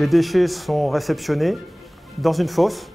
Les déchets sont réceptionnés dans une fosse.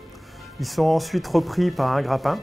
Ils sont ensuite repris par un grappin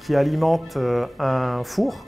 qui alimente euh, un four.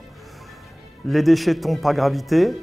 Les déchets tombent par gravité,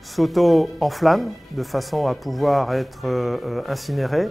s'auto-enflamment de façon à pouvoir être euh, euh, incinérés.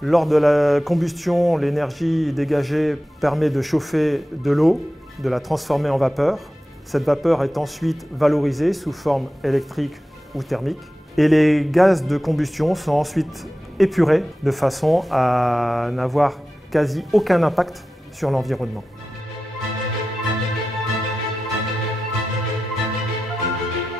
Lors de la combustion, l'énergie dégagée permet de chauffer de l'eau, de la transformer en vapeur. Cette vapeur est ensuite valorisée sous forme électrique ou thermique. Et les gaz de combustion sont ensuite épurés de façon à n'avoir quasi aucun impact sur l'environnement.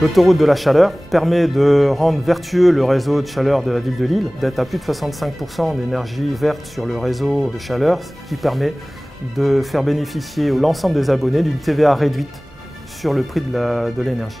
L'autoroute de la chaleur permet de rendre vertueux le réseau de chaleur de la ville de Lille, d'être à plus de 65% d'énergie verte sur le réseau de chaleur, ce qui permet de faire bénéficier l'ensemble des abonnés d'une TVA réduite sur le prix de l'énergie.